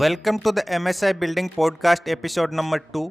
Welcome to the MSI Building Podcast episode number 2.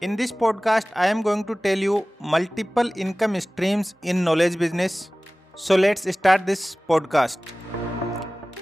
In this podcast, I am going to tell you multiple income streams in knowledge business. So let's start this podcast.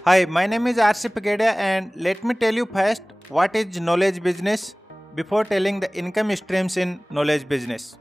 Hi, my name is RC Pagedia and let me tell you first what is knowledge business before telling the income streams in knowledge business.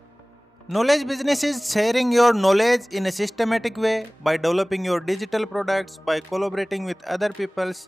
Knowledge business is sharing your knowledge in a systematic way by developing your digital products, by collaborating with other peoples,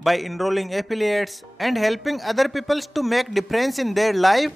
by enrolling affiliates and helping other peoples to make difference in their life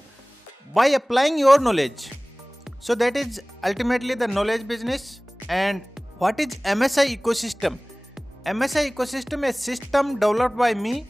by applying your knowledge. So that is ultimately the knowledge business and what is MSI ecosystem? MSI ecosystem is a system developed by me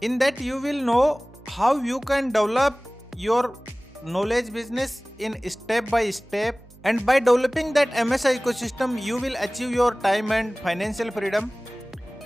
in that you will know how you can develop your knowledge business in step by step and by developing that MSI ecosystem you will achieve your time and financial freedom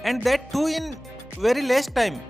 and that too in very less time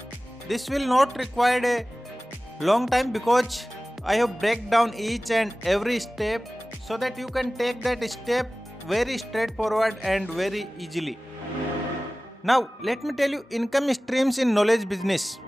this will not require a long time because I have break down each and every step so that you can take that step very straightforward and very easily now let me tell you income streams in knowledge business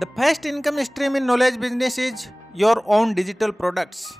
the first income stream in knowledge business is your own digital products.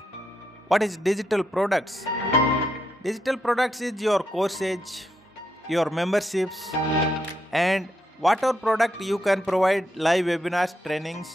What is digital products? Digital products is your courses, your memberships, and whatever product you can provide live webinars, trainings,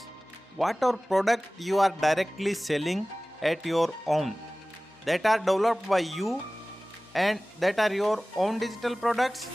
whatever product you are directly selling at your own that are developed by you and that are your own digital products.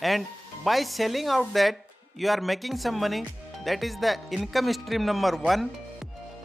And by selling out that you are making some money. That is the income stream number one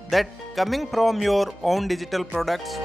that coming from your own digital products.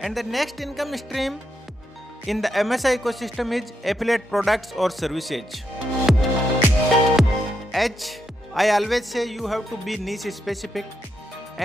And the next income stream in the msi ecosystem is affiliate products or services as i always say you have to be niche specific.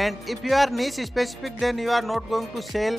And if you are niche specific then you are not going to sell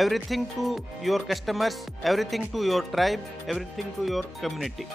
everything to your customers everything to your tribe everything to your community.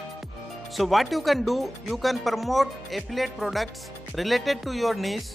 So what you can do, you can promote affiliate products related to your niche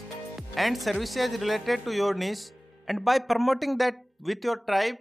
and services related to your niche. And by promoting that with your tribe,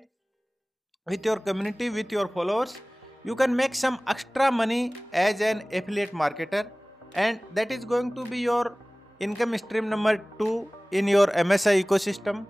with your community, with your followers, you can make some extra money as an affiliate marketer. And that is going to be your income stream number 2 in your MSI ecosystem.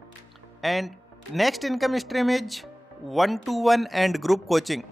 And next income stream is one to one and group coaching.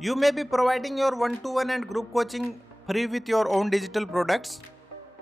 You may be providing your one to one and group coaching free with your own digital products,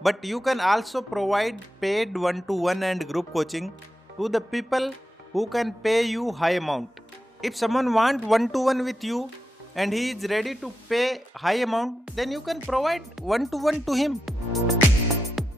but you can also provide paid one to one and group coaching to the people who can pay you high amount. If someone want one to one with you and he is ready to pay high amount, then you can provide one to one to him.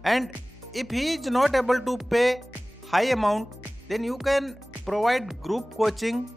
And if he is not able to pay high amount, then you can provide group coaching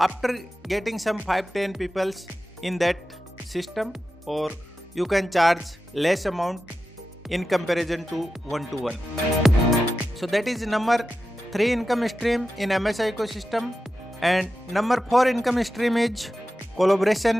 after getting some 5 10 peoples in that system or you can charge less amount in comparison to one to one so that is number 3 income stream in msi ecosystem and number 4 income stream is collaboration.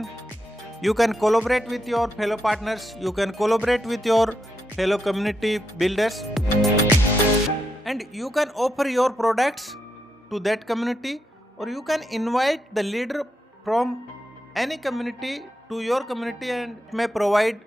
You can collaborate with your fellow partners you can collaborate with your fellow community builders and you can offer your products to that community or you can invite the leader from any community to your community and may provide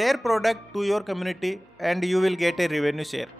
their product to your community and you will get a revenue share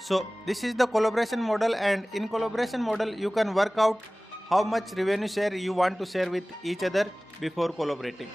so this is the collaboration model and in collaboration model you can work out how much revenue share you want to share with each other before collaborating.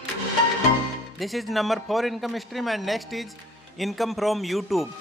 This is number 4 income stream and next is income from youtube.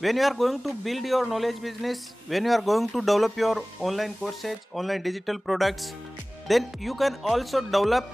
When you are going to build your knowledge business when you are going to develop your online courses online digital products then you can also develop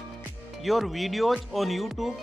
your videos on youtube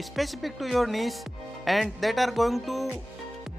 specific to your niche and that are going to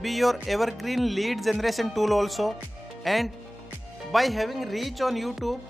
be your evergreen lead generation tool also. And by having reach on youtube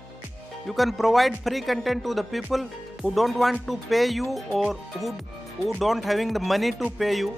you can provide free content to the people who don't want to pay you or who who don't having the money to pay you.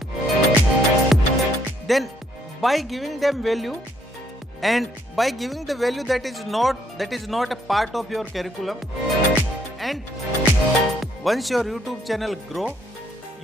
Then by giving them value and by giving the value that is not that is not a part of your curriculum. And once your youtube channel grow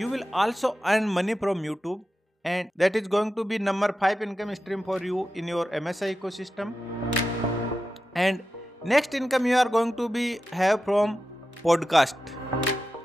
you will also earn money from youtube and that is going to be number 5 income stream for you in your msi ecosystem. And next income you are going to be have from podcast.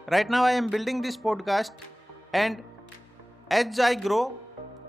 Right now i am building this podcast. And as i grow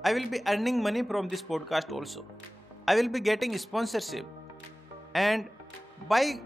i will be earning money from this podcast also. I will be getting sponsorship. And by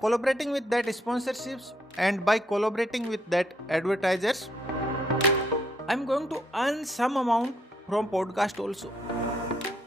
collaborating with that sponsorships and by collaborating with that advertisers i'm going to earn some amount from podcast also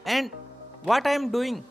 and what i am doing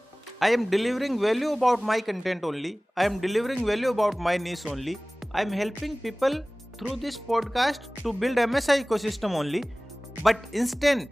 I am delivering value about my content only. I am delivering value about my niche only. I am helping people through this podcast to build MSI ecosystem only. But instead,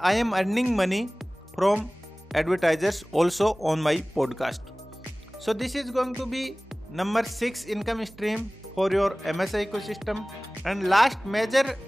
I am earning money from advertisers also on my podcast. So this is going to be number 6 income stream for your MSI ecosystem. And last major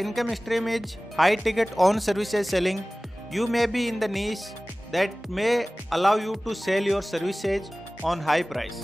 income stream is high ticket on services selling. You may be in the niche that may allow you to sell your services on high price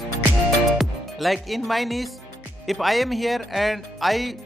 like in my niche if i am here and i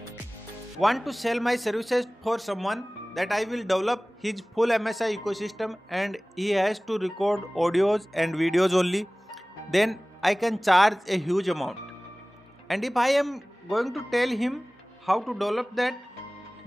want to sell my services for someone that i will develop his full msi ecosystem and he has to record audios and videos only then i can charge a huge amount and if i am going to tell him how to develop that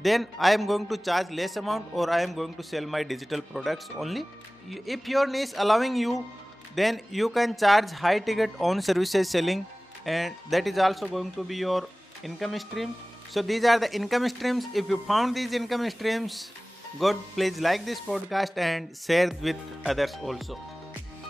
then I am going to charge less amount or I am going to sell my digital products only. If your niche allowing you, then you can charge high ticket on services selling and that is also going to be your income stream. So these are the income streams. If you found these income streams good, please like this podcast and share with others also.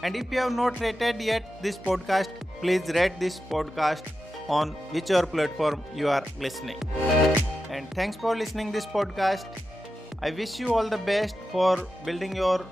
And if you have not rated yet this podcast, please rate this podcast on whichever platform you are listening. And thanks for listening this podcast. I wish you all the best for building your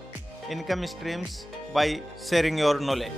income streams by sharing your knowledge